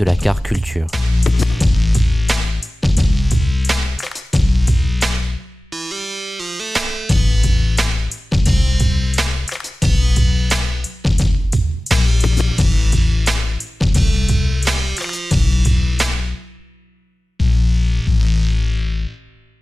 De la car culture.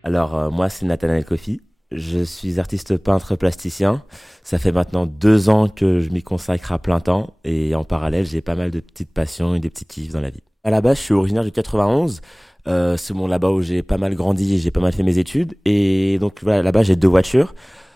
Alors, euh, moi, c'est Nathanaël Kofi. Je suis artiste peintre plasticien. Ça fait maintenant deux ans que je m'y consacre à plein temps. Et en parallèle, j'ai pas mal de petites passions et des petits kiffs dans la vie. À la base, je suis originaire du 91. Euh, c'est mon là-bas où j'ai pas mal grandi j'ai pas mal fait mes études. Et donc, voilà, là-bas, j'ai deux voitures.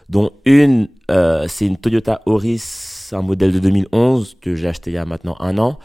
Dont une, euh, c'est une Toyota Auris, un modèle de 2011 que j'ai acheté il y a maintenant un an.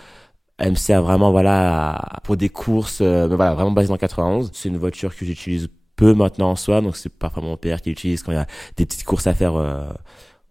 Elle me sert vraiment, voilà, pour des courses, euh, mais voilà, vraiment basée dans 91. C'est une voiture que j'utilise peu maintenant en soi, donc c'est parfois mon père qui l'utilise quand il y a des petites courses à faire euh,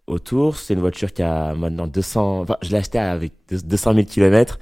autour. C'est une voiture qui a maintenant 200, enfin, je l'ai achetée avec deux- 200 000 kilomètres.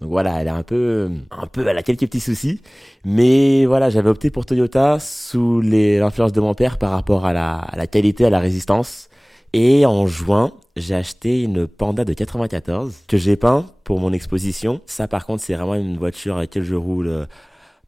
Donc voilà, elle a un peu, un peu, elle a quelques petits soucis. Mais voilà, j'avais opté pour Toyota sous l'influence de mon père par rapport à la, à la qualité, à la résistance. Et en juin, j'ai acheté une Panda de 94 que j'ai peint pour mon exposition. Ça, par contre, c'est vraiment une voiture avec laquelle je roule euh,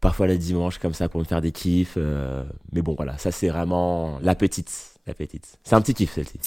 parfois le dimanche comme ça pour me faire des kiffs. euh, mais bon, voilà, ça c'est vraiment la petite, la petite. C'est un petit kiff celle-ci.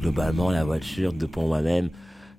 Globalement, la voiture, de pour moi-même,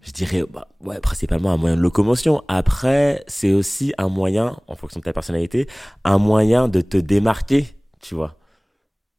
je dirais, bah, ouais, principalement un moyen de locomotion. Après, c'est aussi un moyen, en fonction de ta personnalité, un moyen de te démarquer, tu vois.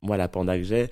Moi, la Panda que j'ai,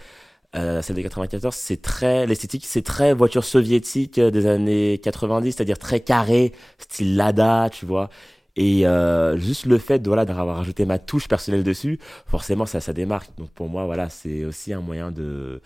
euh, celle de 94, c'est très, l'esthétique, c'est très voiture soviétique euh, des années 90, c'est-à-dire très carré, style Lada, tu vois. Et euh, juste le fait voilà, d'avoir rajouté ma touche personnelle dessus, forcément, ça, ça démarque. Donc pour moi, voilà, c'est aussi un moyen de...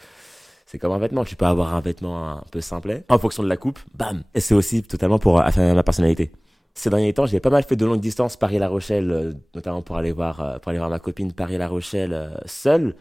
C'est comme un vêtement, tu peux avoir un vêtement un peu simplet, en fonction de la coupe, bam Et c'est aussi totalement pour affirmer ma personnalité. Ces derniers temps, j'ai pas mal fait de longues distances Paris-La Rochelle, euh, notamment pour aller voir, euh, pour aller voir ma copine Paris-La Rochelle euh, seule.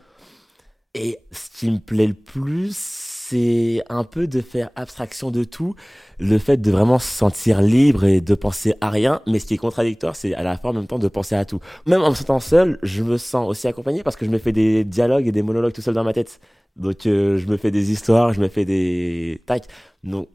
Et ce qui me plaît le plus, c'est un peu de faire abstraction de tout, le fait de vraiment se sentir libre et de penser à rien. Mais ce qui est contradictoire, c'est à la fois en même temps de penser à tout. Même en me sentant seul, je me sens aussi accompagné parce que je me fais des dialogues et des monologues tout seul dans ma tête. Donc euh, je me fais des histoires, je me fais des tacs. Donc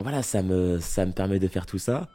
voilà, ça me ça me permet de faire tout ça.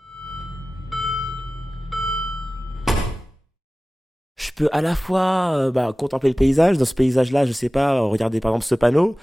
Je peux à la fois euh, bah, contempler le paysage. Dans ce paysage-là, je sais pas, regarder par exemple ce panneau.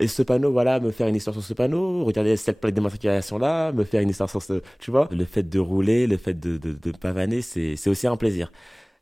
Et ce panneau, voilà, me faire une histoire sur ce panneau, regarder cette plaque d'immatriculation-là, me faire une histoire sur ce... Tu vois Le fait de rouler, le fait de, de, de pavaner, c'est c'est aussi un plaisir.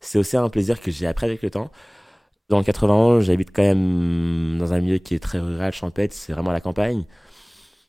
C'est aussi un plaisir que j'ai appris avec le temps. Dans le 91, j'habite quand même dans un milieu qui est très rural, champêtre, c'est vraiment la campagne.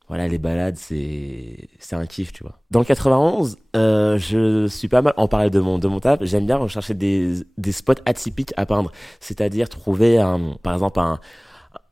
Voilà, les balades, c'est c'est un kiff, tu vois. Dans le 91, euh, je suis pas mal, en parlant de mon, de mon taf, j'aime bien rechercher des, des spots atypiques à peindre. C'est-à-dire trouver, un, par exemple, un,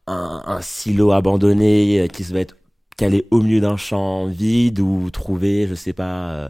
un, silo abandonné euh, qui se va être calé au milieu d'un champ vide ou trouver, je sais pas, euh,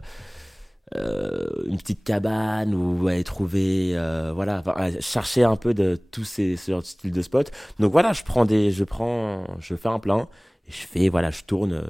une petite cabane ou aller trouver, euh, voilà, enfin, euh, chercher un peu de tous ces ce genre de style de spot. Donc voilà, je prends des, je prends, je fais un plan et je fais, voilà, je tourne, euh,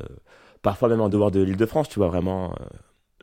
parfois même en dehors de l'Île-de-France, tu vois, vraiment, euh,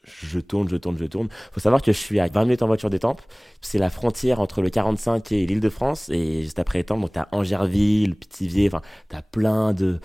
je tourne, je tourne, je tourne. Faut savoir que je suis à 20 minutes en voiture d'Étampes. C'est la frontière entre le 45 et l'Île-de-France. Et juste après Étampes, donc t'as Angerville, Pithiviers, enfin, t'as plein de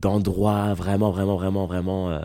d'endroits vraiment, vraiment, vraiment, vraiment euh,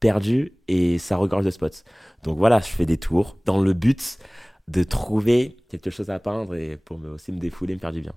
perdus. Et ça regorge de spots. Donc voilà, je fais des tours dans le but de trouver quelque chose à peindre et pour me, aussi me défouler, me faire du bien.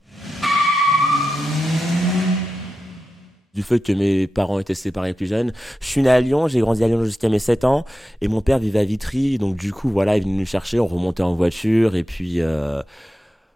du fait que mes parents étaient séparés plus jeunes. Je suis né à Lyon, j'ai grandi à Lyon jusqu'à mes 7 ans, et mon père vivait à Vitry, donc du coup, voilà, il venait nous chercher, on remontait en voiture, et puis, euh,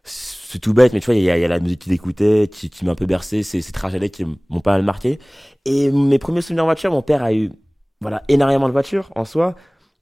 c'est tout bête, mais tu vois, il y a, y a la musique qu'il écoutait, qui, qui m'a un peu bercé, ces, ces trajets qui m'ont pas mal marqué. Et mes premiers souvenirs en voiture, mon père a eu, voilà, énormément de voitures en soi.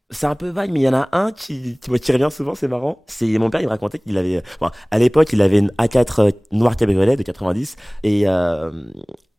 C'est un peu vague, mais il y en a un qui, qui, qui revient souvent, c'est marrant. C'est mon père, il me racontait qu'il avait, bon, à l'époque, il avait une A4 noir cabriolet de 90 et euh,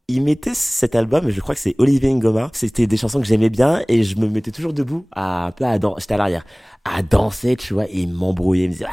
il mettait cet album, je crois que c'est Olivier Ngoma. C'était des chansons que j'aimais bien et je me mettais toujours debout, à, un peu à danser, j'étais à l'arrière, à danser, tu vois, et il m'embrouillait, il me disait,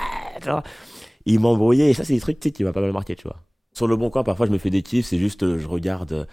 il m'embrouillait et ça, c'est des trucs, qui m'a pas mal marqué, tu vois. Sur le bon coin, parfois, je me fais des kiffs, c'est juste, euh, je regarde euh,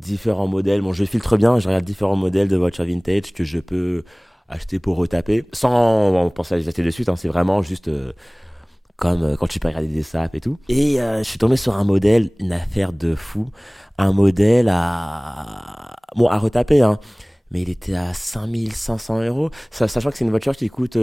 différents modèles. Bon, je filtre bien, je regarde différents modèles de voitures vintage que je peux acheter pour retaper, sans penser à les acheter de suite, hein, c'est vraiment juste, euh, comme quand tu peux regarder des saps et tout. Et je suis tombé sur un modèle, une affaire de fou, un modèle à bon à retaper hein, mais il était à 5500 euros. Sachant que c'est une voiture qui coûte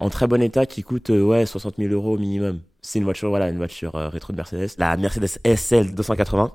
en très bon état, qui coûte ouais 60 000 euros minimum. C'est une voiture voilà une voiture rétro de Mercedes, la Mercedes SL 280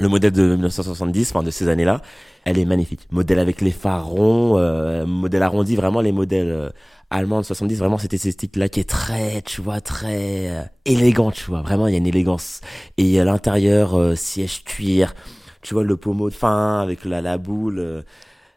le modèle de 1970, enfin de ces années-là, elle est magnifique. Modèle avec les phares ronds, euh, modèle arrondi, vraiment les modèles euh, allemands de 70, vraiment cette esthétique-là qui est très, tu vois, très euh, élégant, tu vois. Vraiment, il y a une élégance. Et à l'intérieur, euh, siège cuir, tu vois le pommeau de fin avec la, la boule,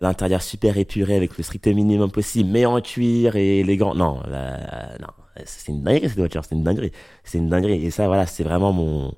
l'intérieur super épuré avec le strict minimum possible, mais en cuir et élégant. Non, non, c'est une dinguerie cette voiture, c'est une dinguerie, c'est une dinguerie. Et ça, voilà, c'est vraiment mon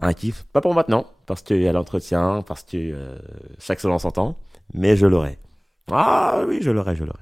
un kiff. Pas pour maintenant, parce qu'il y a l'entretien, parce que euh, chaque selon son temps, mais je l'aurai. Ah oui, je l'aurai, je l'aurai.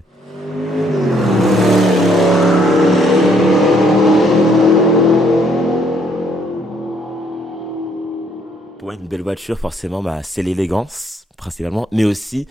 Pour une belle voiture, forcément, bah, c'est l'élégance, principalement, mais aussi,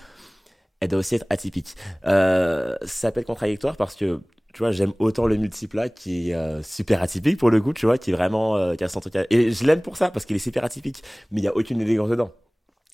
elle doit aussi être atypique. Euh, ça peut être contradictoire parce que tu vois, j'aime autant le multiple là qui est euh, super atypique pour le coup, tu vois, qui est vraiment euh, qui a son truc. Et je l'aime pour ça parce qu'il est super atypique, mais il y a aucune élégance dedans.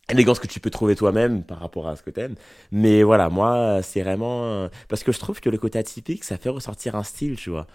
Élégance que tu peux trouver toi-même par rapport à ce que t'aimes. Mais voilà, moi, c'est vraiment parce que je trouve que le côté atypique, ça fait ressortir un style, tu vois.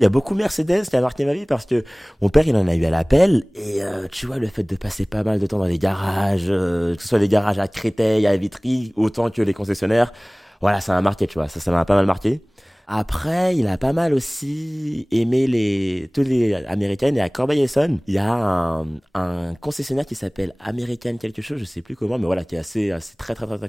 Il y a beaucoup Mercedes qui a marqué ma vie parce que mon père, il en a eu à l'appel et tu vois, le fait de passer pas mal de temps dans les garages, que ce soit des garages à Créteil, à Vitry, autant que les concessionnaires, voilà, ça m'a marqué, tu vois, ça, ça m'a pas mal marqué. Après, il a pas mal aussi aimé les tous les américaines et à Corbeil-Essonne, il y a un, un concessionnaire qui s'appelle American quelque chose, je sais plus comment, mais voilà, qui est assez, assez très, très très très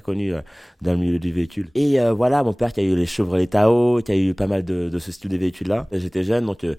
connu euh, dans le milieu du véhicule. Et euh, voilà, mon père qui a eu les Chevrolet Tahoe, qui a eu pas mal de, de ce style de véhicules là. J'étais jeune, donc euh,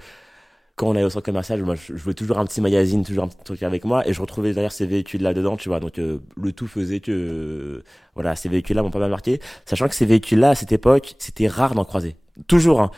quand on allait au centre commercial, moi, je, voulais toujours un petit magazine, toujours un petit truc avec moi, et je retrouvais d'ailleurs ces véhicules là dedans, tu vois. Donc le tout faisait que, voilà, ces véhicules là m'ont pas mal marqué, sachant que ces véhicules là à cette époque, c'était rare d'en croiser toujours, hein.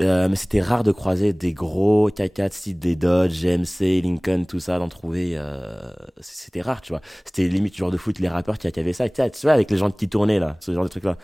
Euh, mais c'était rare de croiser des gros K4, des Dodge, GMC, Lincoln, tout ça, d'en trouver. Euh, c'était rare, tu vois. C'était limite genre de foot, les rappeurs qui, avaient ça. Tu vois, avec les gens qui tournaient là, ce genre de trucs là.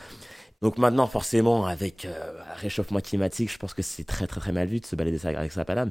Donc maintenant, forcément, avec euh, réchauffement climatique, je pense que c'est très très très mal vu de se balader avec sa paname.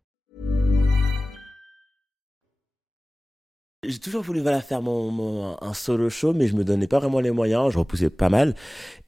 J'ai toujours voulu voilà, faire mon, mon, un solo show, mais je me donnais pas vraiment les moyens. Je repoussais pas mal.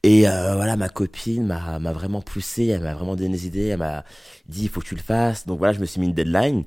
Et euh, voilà, ma copine m'a, m'a vraiment poussé, elle m'a vraiment donné des idées. Elle m'a dit, il faut que tu le fasses. Donc voilà, je me suis mis une deadline.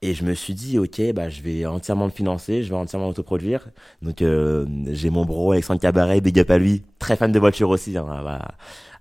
Et je me suis dit, ok, bah, je vais entièrement le financer, je vais entièrement autoproduire. Donc euh, j'ai mon bro Alexandre Cabaret, big up à lui, très fan de voiture aussi. Hein, voilà.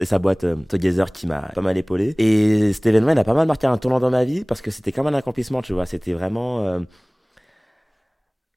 Et sa boîte euh, Together qui m'a pas mal épaulé. Et cet événement, il a pas mal marqué un tournant dans ma vie parce que c'était comme un accomplissement, tu vois. C'était vraiment...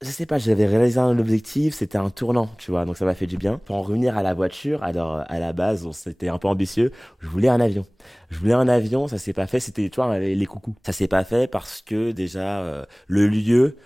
Je sais pas, j'avais réalisé un objectif, c'était un tournant, tu vois, donc ça m'a fait du bien. Pour en revenir à la voiture, alors à la base, c'était un peu ambitieux, je voulais un avion. Je voulais un avion, ça s'est pas fait, c'était, tu vois, les, coucous. Ça s'est pas fait parce que déjà, euh, le lieu,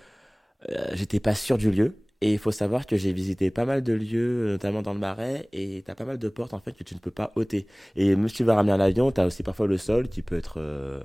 euh, j'étais pas sûr du lieu. Et il faut savoir que j'ai visité pas mal de lieux, notamment dans le Marais, et t'as pas mal de portes en fait que tu ne peux pas ôter. Et même si tu vas ramener un avion, t'as aussi parfois le sol qui peut être euh,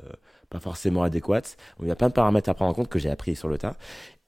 pas forcément adéquat. Il y a plein de paramètres à prendre en compte que j'ai appris sur le tas.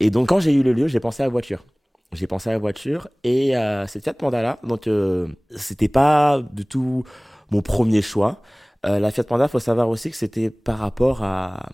Et donc quand j'ai eu le lieu, j'ai pensé à la voiture. J'ai pensé à la voiture et euh, cette Fiat Panda là. Donc euh, c'était pas du tout mon premier choix. Euh, la Fiat Panda, faut savoir aussi que c'était par rapport à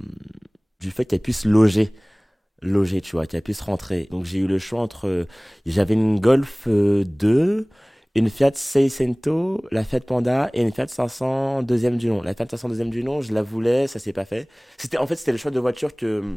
du fait qu'elle puisse loger loger, tu vois, qu'elle puisse rentrer. Donc j'ai eu le choix entre j'avais une Golf 2 une Fiat Seicento, la Fiat Panda et une Fiat 500 deuxième du nom. La Fiat 500 deuxième du nom, je la voulais, ça s'est pas fait. C'était en fait c'était le choix de voiture que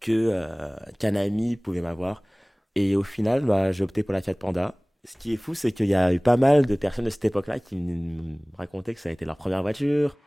que euh, qu'un ami pouvait m'avoir. Et au final, bah, j'ai opté pour la Fiat Panda. Ce qui est fou, c'est qu'il y a eu pas mal de personnes de cette époque-là qui me racontaient que ça a été leur première voiture.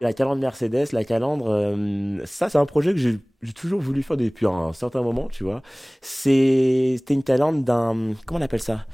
La calandre Mercedes, la calandre, euh, ça c'est un projet que j'ai toujours voulu faire depuis un certain moment, tu vois. C'était une calandre d'un, comment on appelle ça?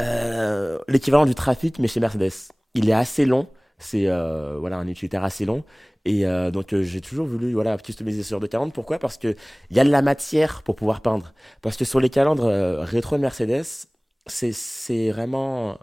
Euh, L'équivalent du trafic, mais chez Mercedes. Il est assez long, c'est euh, voilà un utilitaire assez long, et donc j'ai toujours voulu voilà customiser ce genre de calandre. Pourquoi? Parce que il y a de la matière pour pouvoir peindre. Parce que sur les calandres rétro Mercedes, c'est c'est vraiment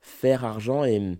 fer argent et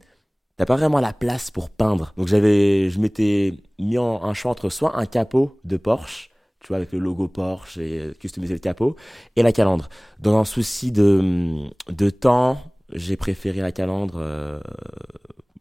t'as pas vraiment la place pour peindre. Donc j'avais, je m'étais mis en un choix entre soit un capot de Porsche, tu vois, avec le logo Porsche et customiser le capot, et la calandre. Dans un souci de, de temps, j'ai préféré la calandre, euh,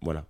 voilà.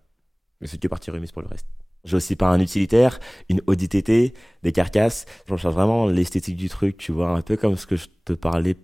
Mais c'est que partie remise pour le reste. J'ai aussi pas un utilitaire, une Audi TT, des carcasses. Je cherche vraiment l'esthétique du truc, tu vois, un peu comme ce que je te parlais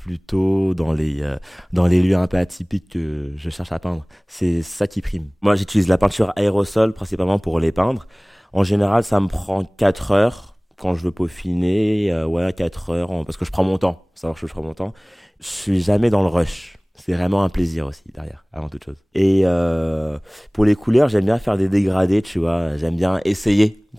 plutôt dans les euh, dans les lieux un peu atypiques que je cherche à peindre. C'est ça qui prime. Moi, j'utilise la peinture aérosol principalement pour les peindre. En général, ça me prend 4 heures quand je veux peaufiner, euh, ouais, 4 heures parce que je prends mon temps. Savoir que je prends mon temps. Je suis jamais dans le rush. C'est vraiment un plaisir aussi derrière, avant toute chose. Et euh, pour les couleurs, j'aime bien faire des dégradés, tu vois. J'aime bien essayer. Tu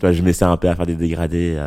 vois, je m'essaie un peu à faire des dégradés.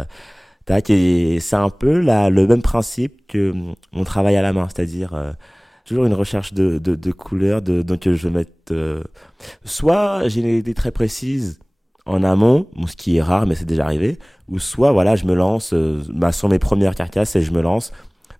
Euh, c'est un peu la, le même principe que mon travail à la main, c'est-à-dire euh, toujours une recherche de, de, de couleurs, de, donc je vais mettre euh, soit j'ai une idée très précise en amont, ce qui est rare mais c'est déjà arrivé, ou soit voilà je me lance euh, bah, sur mes premières carcasses et je me lance,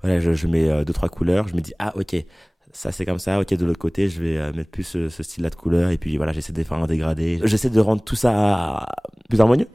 voilà je, je mets deux trois couleurs, je me dis ah ok ça c'est comme ça, ok de l'autre côté je vais mettre plus ce, ce style-là de couleur et puis voilà j'essaie de faire un dégradé, j'essaie de rendre tout ça plus harmonieux.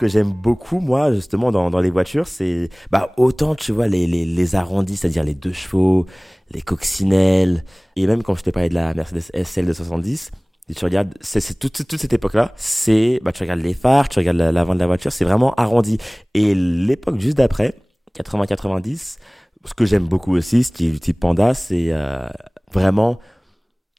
Que j'aime beaucoup, moi, justement, dans, dans les voitures, c'est bah autant, tu vois, les, les, les arrondis, c'est-à-dire les deux chevaux, les coccinelles, et même quand je t'ai parlé de la Mercedes SL de 70, et tu regardes, c'est toute, toute cette époque-là, c'est, bah tu regardes les phares, tu regardes l'avant de la voiture, c'est vraiment arrondi. Et l'époque juste d'après, 80-90, ce que j'aime beaucoup aussi, ce type, type Panda, c'est euh, vraiment,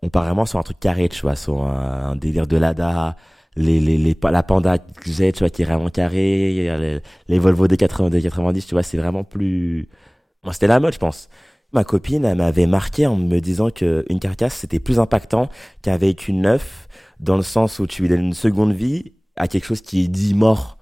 on part vraiment sur un truc carré, tu vois, sur un, un délire de Lada, les, les, les, la Panda j'ai, tu vois, qui est vraiment carré, les, les Volvo des 80, des 90, tu vois, c'est vraiment plus, moi, c'était la mode, je pense. Ma copine, elle m'avait marqué en me disant que une carcasse, c'était plus impactant qu'un véhicule neuf, dans le sens où tu lui donnes une seconde vie à quelque chose qui est dit mort.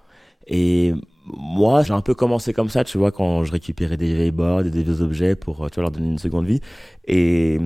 Et moi, j'ai un peu commencé comme ça, tu vois, quand je récupérais des vieilles boards, des vieux objets pour, tu vois, leur donner une seconde vie. Et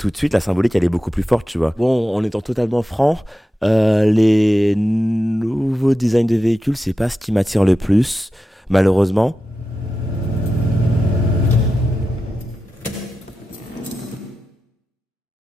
tout de suite, la symbolique, elle est beaucoup plus forte, tu vois. Bon, en étant totalement franc, euh, les nouveaux designs de véhicules, c'est pas ce qui m'attire le plus, malheureusement.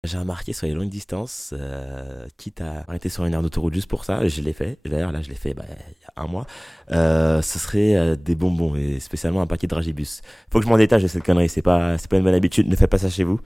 J'ai remarqué sur les longues distances, euh, quitte à arrêter sur une aire d'autoroute juste pour ça, je l'ai fait. D'ailleurs, là, je l'ai fait bah, il y a un mois. Euh, ce serait des bonbons et spécialement un paquet de Dragibus. Faut que je m'en détache de cette connerie. C'est pas, c'est pas une bonne habitude. Ne faites pas ça chez vous.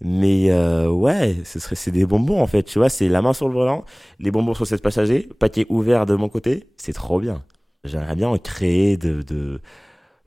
Mais euh, ouais, ce serait c'est des bonbons en fait, tu vois, c'est la main sur le volant, les bonbons sur cette passager, paquet ouvert de mon côté, c'est trop bien. J'aimerais bien créer de, de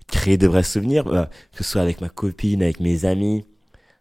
créer de vrais souvenirs, euh, que ce soit avec ma copine, avec mes amis,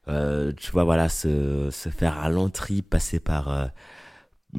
euh, tu vois, voilà, se, se faire à l'entrée, passer par euh,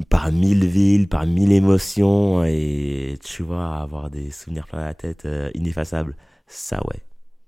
par mille villes, par mille émotions et tu vois, avoir des souvenirs plein la tête euh, ineffaçables. Ça ouais,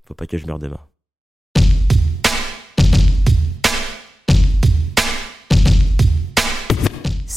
faut pas que je meure demain.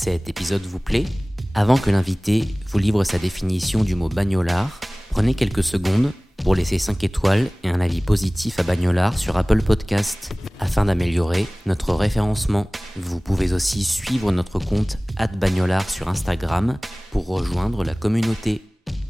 Cet épisode vous plaît Avant que l'invité vous livre sa définition du mot bagnolard, prenez quelques secondes pour laisser 5 étoiles et un avis positif à Bagnolard sur Apple Podcast afin d'améliorer notre référencement. Vous pouvez aussi suivre notre compte Bagnolard sur Instagram pour rejoindre la communauté.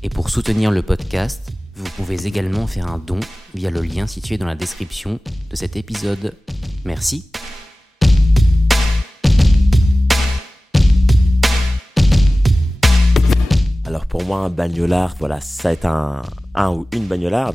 Et pour soutenir le podcast, vous pouvez également faire un don via le lien situé dans la description de cet épisode. Merci. Alors pour moi, un bagnolard, voilà, ça être un, un ou une bagnolarde.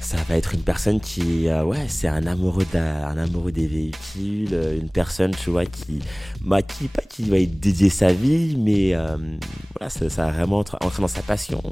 Ça va être une personne qui, euh, ouais, c'est un amoureux, d'un, amoureux des véhicules, euh, une personne, tu vois, qui, bah, qui, pas qui va y dédier sa vie, mais euh, voilà, ça, ça va vraiment entrer dans sa passion.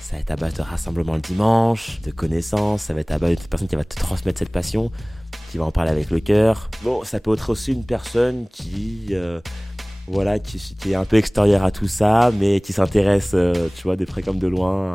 Ça va être à base de rassemblement le dimanche, de connaissances, ça va être à base d'une personne qui va te transmettre cette passion, qui va en parler avec le cœur. Bon, ça peut être aussi une personne qui voilà, qui, qui, est un peu extérieur à tout ça, mais qui s'intéresse, euh, tu vois, de près comme de loin,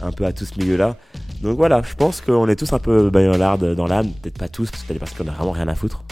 un peu à tout ce milieu-là. Donc voilà, je pense qu'on est tous un peu bagnolard dans l'âme, peut-être pas tous, parce que parce qu'on a vraiment rien à foutre,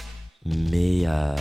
mais euh,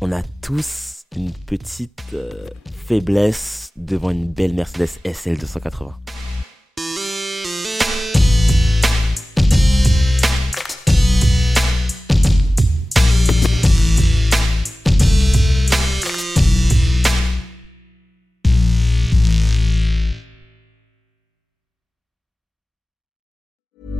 on a tous une petite euh, faiblesse devant une belle Mercedes SL 280.